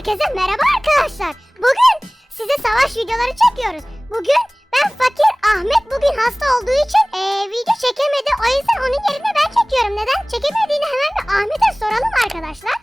Herkese merhaba arkadaşlar. Bugün size savaş videoları çekiyoruz. Bugün ben fakir Ahmet bugün hasta olduğu için eee, video çekemedi. O yüzden onun yerine ben çekiyorum. Neden çekemediğini hemen bir Ahmet'e soralım arkadaşlar.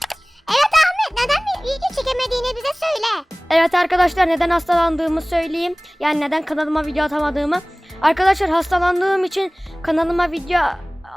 Evet Ahmet neden bir video çekemediğini bize söyle. Evet arkadaşlar neden hastalandığımı söyleyeyim. Yani neden kanalıma video atamadığımı. Arkadaşlar hastalandığım için kanalıma video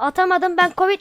atamadım. Ben covid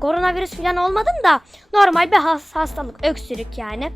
koronavirüs falan olmadım da normal bir has- hastalık öksürük yani.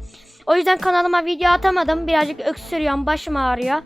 O yüzden kanalıma video atamadım. Birazcık öksürüyorum, başım ağrıyor.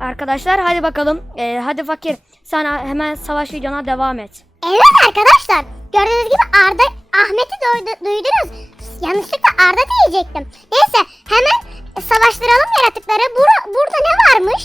Arkadaşlar hadi bakalım. Ee, hadi fakir sana hemen savaş videona devam et. Evet arkadaşlar gördüğünüz gibi Arda Ahmet'i duydu- duydunuz. Yanlışlıkla Arda diyecektim. Neyse hemen savaştıralım yaratıkları. Bura, burada ne varmış?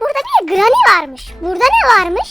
Burada bir Granny varmış. Burada ne varmış?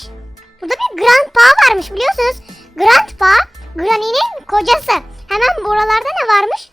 Burada bir Grandpa varmış biliyorsunuz. Grandpa Granny'nin kocası. Hemen buralarda ne varmış?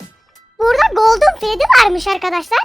Burada Golden Freddy varmış arkadaşlar.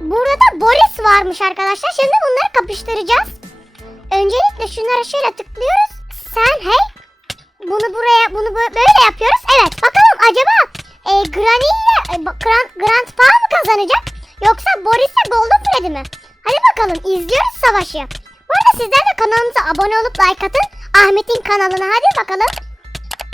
Burada da Boris varmış arkadaşlar. Şimdi bunları kapıştıracağız. Öncelikle şunlara şöyle tıklıyoruz. Sen hey bunu buraya bunu bö- böyle yapıyoruz. Evet bakalım acaba e, Granny ile e, Grand, Grandpa mı kazanacak? Yoksa Boris ile Golden Freddy mi? Hadi bakalım izliyoruz savaşı. Bu arada sizler de kanalımıza abone olup like atın. Ahmet'in kanalına hadi bakalım.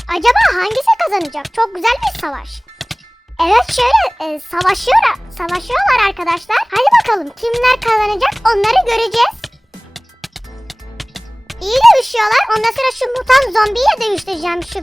Acaba hangisi kazanacak? Çok güzel bir savaş. Evet şöyle e, savaşıyor, savaşıyorlar arkadaşlar. Hadi bakalım kimler kazanacak onları göreceğiz. İyi dövüşüyorlar. Ondan sonra şu mutant zombiyle dövüştüreceğim şu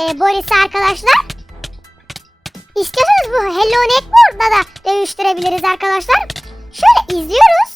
e, Boris'i arkadaşlar. İstiyorsanız bu Hello Netboard'da da dövüştürebiliriz arkadaşlar. Şöyle izliyoruz.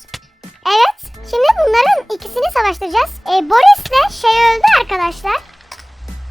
Evet. Şimdi bunların ikisini savaştıracağız. E, Boris de şey öldü arkadaşlar.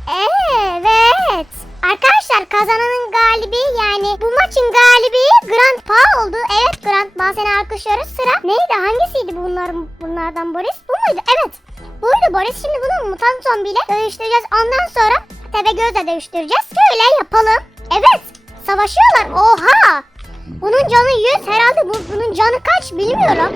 Evet. Arkadaşlar kazananın galibi yani bu maçın galibi Grandpa oldu. Evet Grandpa seni alkışlıyoruz. Sıra neydi? Hangisiydi bunların bunlardan Boris? Bu muydu? Evet. Buydu Boris. Şimdi bunu mutant zombiyle dövüştüreceğiz. Ondan sonra Tepegöz'le dövüştüreceğiz. Şöyle yapalım. Evet. Savaşıyorlar. Oha. Bunun canı 100. Herhalde bu, bunun canı kaç bilmiyorum.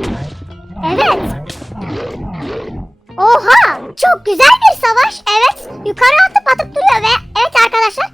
Evet. Oha! Çok güzel bir savaş. Evet. Yukarı atıp atıp duruyor ve arkadaşlar.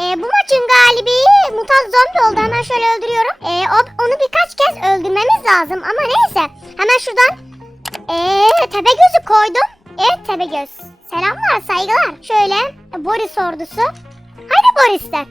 e, bu maçın galibi mutant zombi oldu. Hemen şöyle öldürüyorum. E, onu birkaç kez öldürmemiz lazım ama neyse. Hemen şuradan e, Tepegöz'ü koydum. Evet Tepegöz. Selamlar saygılar. Şöyle e, Boris ordusu. Hadi Borisler.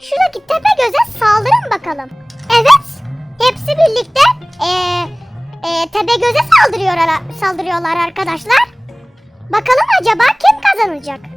Şuradaki Tepegöz'e saldırın bakalım. Evet. Hepsi birlikte eee e, Tepegöz'e saldırıyor saldırıyorlar arkadaşlar. Bakalım acaba kim kazanacak?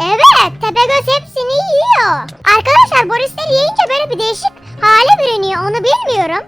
Evet, Tepegöz hepsini yiyor. Arkadaşlar Borisler yiyince böyle bir değişik hale bürünüyor. Onu bilmiyorum.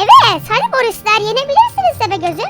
Evet, hadi Borisler yenebilirsiniz Tepegöz'ü.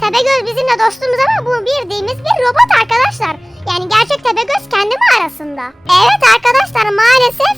Tepegöz bizimle dostumuz ama bu bildiğimiz bir robot arkadaşlar. Yani gerçek Tepegöz kendi mağarasında. Evet arkadaşlar maalesef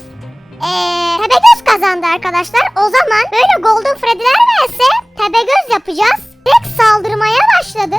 ee, Tepegöz kazandı arkadaşlar. O zaman böyle Golden Freddy'ler vs Tepegöz yapacağız. Direkt saldırmaya başladı.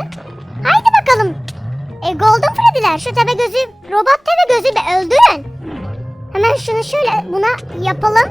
Haydi bakalım. Golden Freddy'ler şu Tepegöz'ü, robot Tepegöz'ü bir öldürün. Hemen şunu şöyle buna yapalım.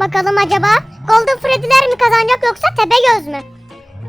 Bakalım acaba Golden Freddy'ler mi kazanacak yoksa Tepegöz mü?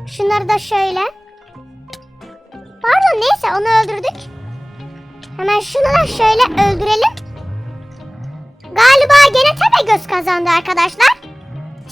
Şunları da şöyle. Pardon neyse onu öldürdük. Hemen şunu da şöyle öldürelim. Galiba gene Tepegöz kazandı arkadaşlar.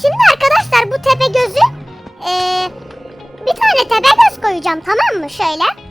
Şimdi arkadaşlar bu Tepegöz'ü eee bir tane Tepegöz koyacağım tamam mı şöyle.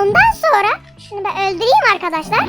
Ondan sonra şunu ben öldüreyim arkadaşlar.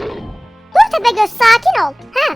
Dur Tepegöz sakin ol. Ha.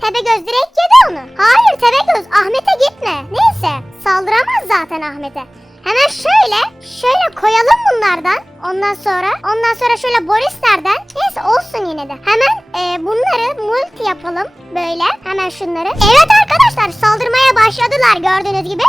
Tepegöz direkt yedi onu. Hayır Tepegöz Ahmet'e gitme. Neyse saldıramaz zaten Ahmet'e. Hemen şöyle, şöyle koyalım bunlardan. Ondan sonra, ondan sonra şöyle Borislerden. Neyse olsun yine de. Hemen e, bunları multi yapalım. Böyle. Hemen şunları. Evet arkadaşlar saldırmaya başladılar gördüğünüz gibi.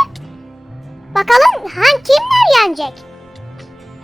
Bakalım han kimler yenecek?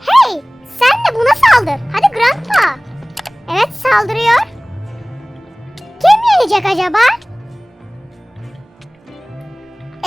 Hey sen de buna saldır. Hadi Grandpa. Evet saldırıyor. Kim yenecek acaba?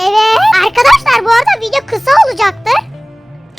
Evet arkadaşlar bu arada video kısa olacaktır.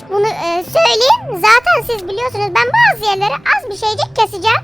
Bunu e, söyleyeyim. Zaten siz biliyorsunuz ben bazı yerleri az bir şeycik keseceğim.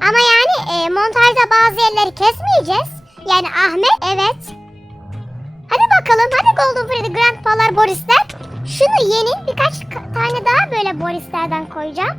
Ama yani e, montajda bazı yerleri kesmeyeceğiz. Yani Ahmet evet. Hadi bakalım hadi Golden Freddy Grandpa'lar Boris'ler. Şunu yenin birkaç ka- tane daha böyle Boris'lerden koyacağım.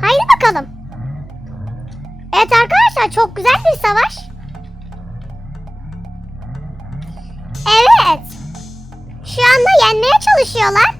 Haydi bakalım. Evet arkadaşlar çok güzel bir savaş. Evet. Şu anda yenmeye çalışıyorlar.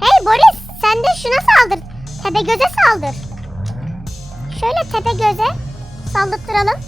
Hey Boris sen de şuna saldır. Tepegöz'e saldır. Şöyle Tepegöz'e saldırttıralım.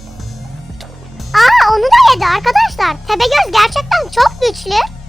Aa onu da yedi arkadaşlar. Tepegöz gerçekten çok güçlü.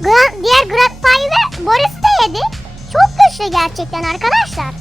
Gra- diğer Grandpa'yı ve Boris de yedi. Çok güçlü gerçekten arkadaşlar.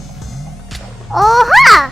Oha!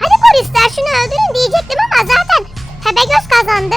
Hadi polisler şunu öldürün diyecektim ama zaten Tepegöz kazandı.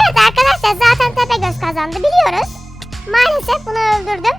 Evet arkadaşlar zaten Tepegöz kazandı biliyoruz. Maalesef bunu öldürdüm.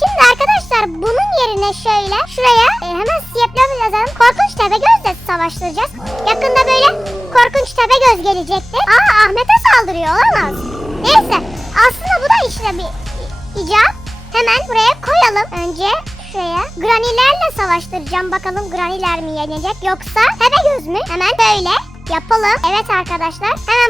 Şimdi arkadaşlar bunun yerine şöyle şuraya e, hemen siyaplama yazalım. Korkunç Tepegöz'le savaştıracağız. Yakında böyle korkunç Tepegöz gelecektir. Aa Ahmet'e saldırıyor olamaz. Neyse aslında bu da işte bir i- icap. Hemen buraya koyalım. Önce şuraya Granilerle savaştıracağım. Bakalım Graniler mi yenecek yoksa Tepegöz mü? Hemen böyle yapalım. Evet arkadaşlar. Hemen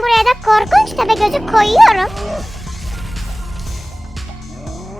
buraya da korkunç Tepegöz'ü koyuyorum.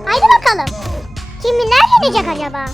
Haydi bakalım. Kimler yenecek acaba?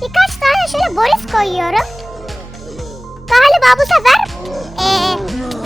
Birkaç tane şöyle Boris koyuyorum. Galiba bu sefer eee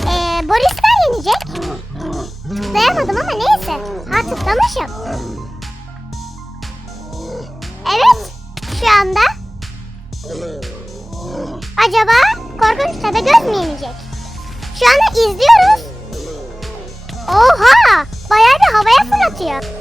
eee Boris'ler yenecek. Tıklayamadım ama neyse. Ha tıklamışım. Evet. Şu anda acaba Korkunç Tepegöz mü yenecek? Şu anda izliyoruz. Oha! Bayağı bir havaya fırlatıyor.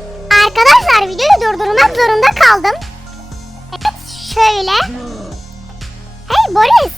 Arkadaşlar videoyu durdurmak zorunda kaldım. Evet şöyle. Hey Boris.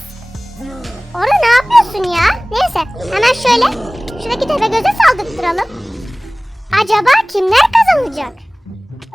Orada ne yapıyorsun ya? Neyse hemen şöyle şuradaki tepe göze saldırttıralım. Acaba kimler kazanacak?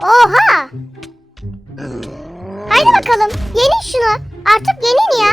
Oha! Haydi bakalım yenin şunu. Artık yenin ya.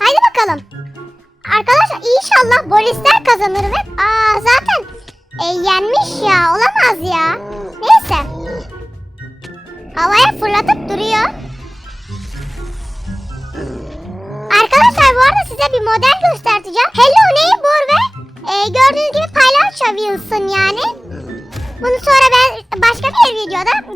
Haydi bakalım. Arkadaşlar inşallah Borisler kazanır ve aa zaten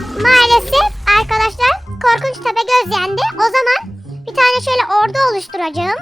Maalesef arkadaşlar korkunç tepe göz yendi. O zaman bir tane şöyle ordu oluşturacağım.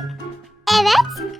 Evet.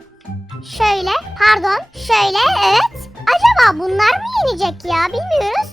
Şöyle pardon şöyle evet. Acaba bunlar mı yenecek ya bilmiyoruz.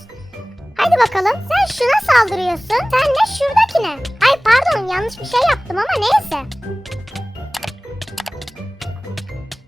Hadi bakalım sen şuna saldırıyorsun. Sen de şuradakine. Ay pardon yanlış bir şey yaptım ama neyse.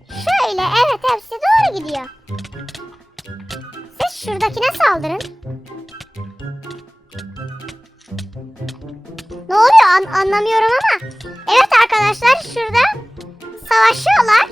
Şöyle evet hepsi doğru gidiyor. Siz şuradakine saldırın. Ne oluyor An- anlamıyorum ama. Evet arkadaşlar şurada savaşıyorlar.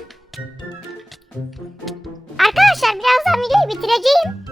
Arkadaşlar birazdan videoyu bitireceğim.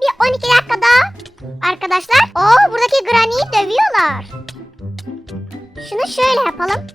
Bir 12 dakika daha arkadaşlar. Oo buradaki Granny'yi dövüyorlar. Şunu şöyle yapalım.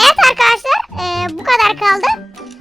Evet arkadaşlar eee, bu kadar kaldı.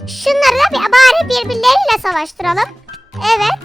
Şunları da bir bari birbirleriyle savaştıralım. Evet.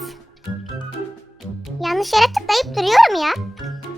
Yanlış yere tıklayıp duruyorum ya.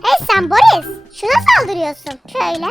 Hey sen Boris. Şuna saldırıyorsun. Şöyle.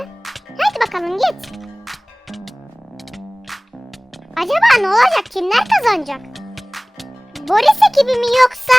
Hadi bakalım git. Acaba ne olacak? Kimler kazanacak? Boris ekibi mi yoksa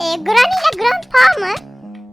e, Granny ile Grandpa mı?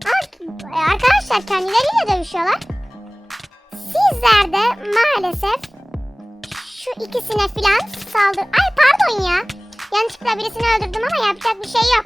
Ama, e, arkadaşlar kendileriyle dövüşüyorlar. Sizler de maalesef şu ikisine filan saldır... Ay pardon ya. Yanlışlıkla birisini öldürdüm ama yapacak bir şey yok.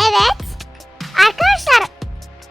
Evet. Arkadaşlar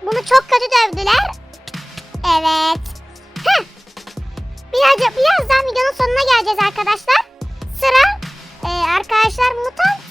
bunu çok kötü dövdüler. Evet. Heh. Biraz, birazdan videonun sonuna geleceğiz arkadaşlar. Sıra e, arkadaşlar mutant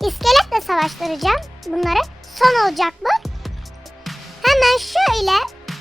iskeletle savaştıracağım bunları. Son olacak bu. Hemen şöyle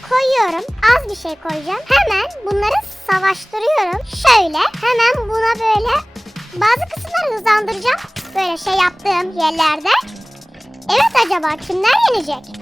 koyuyorum. Az bir şey koyacağım. Hemen bunları savaştırıyorum. Şöyle hemen buna böyle bazı kısımları hızlandıracağım. Böyle şey yaptığım yerlerde. Evet acaba kimler yenecek?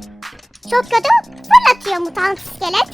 Çok kötü fırlatıyor mutant iskelet.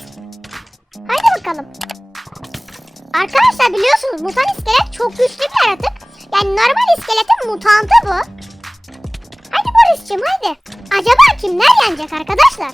Haydi bakalım. Arkadaşlar biliyorsunuz mutant iskelet çok güçlü bir yaratık. Yani normal iskeletin mutantı bu. Hadi Boris'cim hadi. Acaba kimler yenecek arkadaşlar?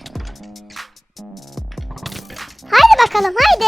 Haydi bakalım haydi.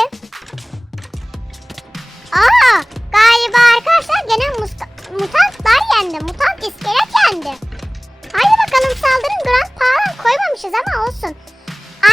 Aa galiba arkadaşlar gene musta- mutantlar yendi. Mutant iskelet Koymamışız ama olsun.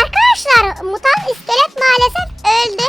Arkadaşlar mutant iskelet maalesef öldü.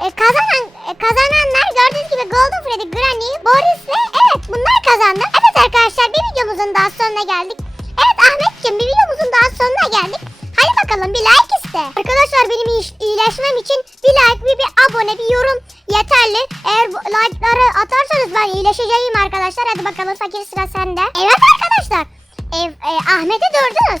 E, kazanan e, kazananlar gördüğünüz gibi Golden Freddy, Granny, Boris ve evet bunlar kazandı. Evet arkadaşlar bir videomuzun daha sonuna geldik. Evet Ahmetciğim bir videomuzun daha sonuna geldik. Hadi bakalım bir like iste. Arkadaşlar benim iyileşmem için bir like, bir, bir abone, bir yorum yeterli. Eğer like'ları atarsanız ben iyileşeceğim arkadaşlar. Hadi bakalım fakir sıra sende. Evet arkadaşlar. E, e, Ahmet'i durdunuz.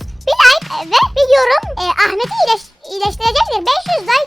Bir like ve bir yorum e, Ahmet'i iyileş, iyileştirecektir. 500 like